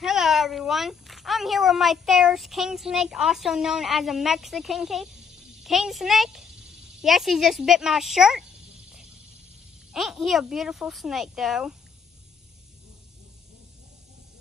Hello, everyone. I'm here with my Thayer's king snake, also known as a Mexican king, king snake. Yes, he just bit my shirt. Ain't he a beautiful snake, though?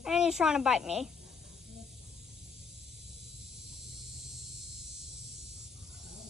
And he's trying to bite me.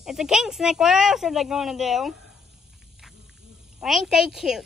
It's a king snake. What else are they going to do? Ain't they cute?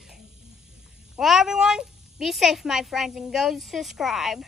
Well, everyone, be safe, my friends, and go subscribe.